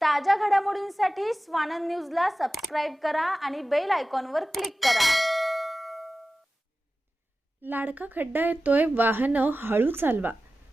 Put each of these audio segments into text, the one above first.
ताज्या घडामोडींसाठी स्वानंद न्यूजला सबस्क्राईब करा आणि बेल आयकॉनवर क्लिक करा. लाडका खड्डा येतोय वाहनं हळू चालवा.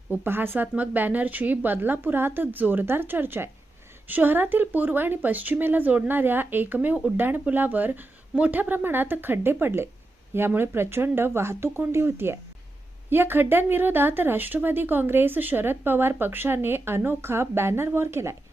उपहासात्मक बॅनरची बदलापुरात जोरदार चर्चा आहे. शहरातील पूर्व आणि पश्चिमेला जोडणाऱ्या एकमेव उड्डाणपुलावर मोठ्या प्रमाणात खड्डे पडले. यामुळे प्रचंड वाहतूक कोंडी होतीये. या खड्ड्यांविरोधात राष्ट्रवादी काँग्रेस शरद पवार पक्षाने अनोखा बॅनर वॉर केलाय.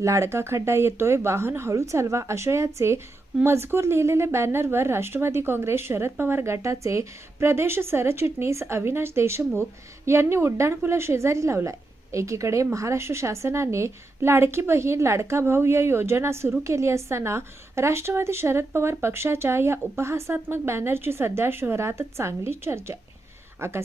लाडका खड्डा येतोय वाहन हळू चालवा आशयाचे मजकूर लिहिलेले बॅनरवर राष्ट्रवादी काँग्रेस शरद पवार गटाचे प्रदेश सरचिटणीस अविनाश देशमुख यांनी उड्डाणपुला शेजारी लावलाय. एकीकडे महाराष्ट्र शासनाने लाडकी बहीण लाडका भाऊ या योजना सुरू केली असताना राष्ट्रवादी शरद पवार पक्षाच्या या उपहासात्मक बॅनरची सध्या शहरात चांगली चर्चा आहे. आकाश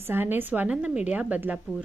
सहाने स्वानंद मीडिया बदलापूर.